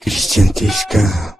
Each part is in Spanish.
Cristian Tisca.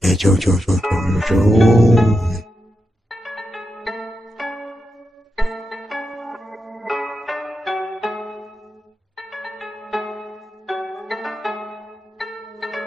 Eh, yo, yo, yo, yo, yo.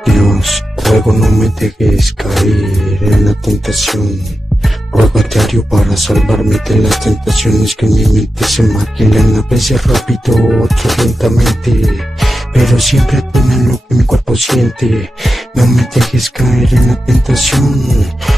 Dios, ruego no me dejes caer en la tentación. A diario para salvarme de las tentaciones que en mi mente se maquilan a veces rápido, otros lentamente. Pero siempre atinan lo que mi cuerpo siente. No me dejes caer en la tentación.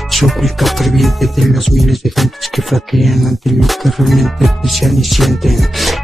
Súplica ferviente de los miles de gentes que flaquean ante lo que realmente desean y sienten.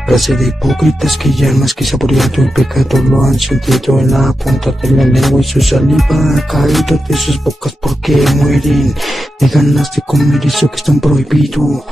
Frase de hipócritas que ya más que saboreado el pecado lo han sentido en la punta de la lengua y su saliva ha caído de sus bocas porque mueren de ganas de comer eso que están prohibido.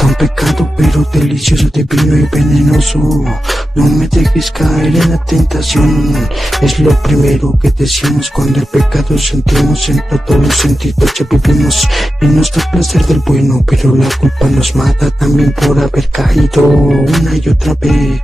Tan pecado pero delicioso, divino y venenoso. No me dejes caer en la tentación. Es lo primero que decimos cuando el pecado sentimos en todos los sentidos. Ya vivimos en nuestro placer del bueno, pero la culpa nos mata también por haber caído una y otra vez.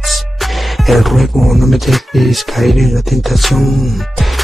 El ruego no me dejes caer en la tentación.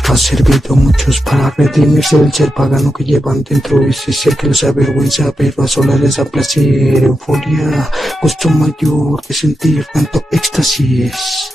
Ha servido a muchos para redimirse del ser pagano que llevan dentro ese ser que les avergüenza, pero a solas les da placer, euforia, gusto mayor de sentir tanto éxtasis.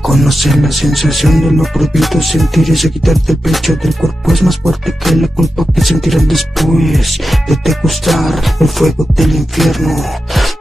Conocer la sensación de lo prohibido, sentir ese quitarte el pecho del cuerpo es más fuerte que la culpa que sentirán después de degustar el fuego del infierno.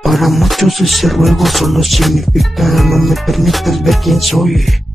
Para muchos ese ruego solo significa no me permitas ver quién soy.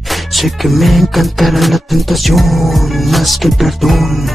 Sé que me encantará la tentación más que el perdón.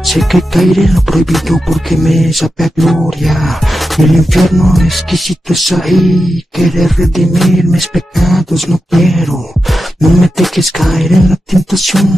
Sé que caeré en lo prohibido porque me sabe a gloria. El infierno exquisito es ahí. Querer redimir mis pecados no quiero. No me dejes caer en la tentación.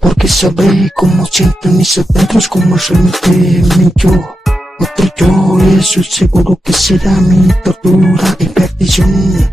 Porque sabré cómo sienten mis adentros, como realmente me yo. Otro yo, eso seguro que será mi tortura y perdición.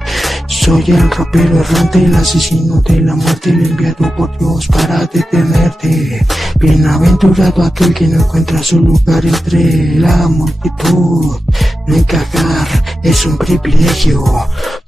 Soy el rapero errante, el asesino de la muerte, el enviado por Dios para detenerte. Bienaventurado aquel que no encuentra su lugar entre la multitud. No encajar es un privilegio.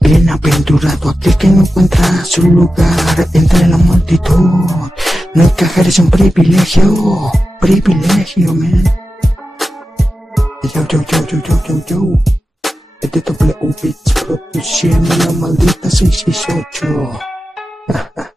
Bienaventurado aquel que no encuentra su lugar entre la multitud. No encajar es un privilegio. Privilegio, man. Yo, yo, yo, yo, yo, yo, yo. Este W Beats produciendo la maldita 668.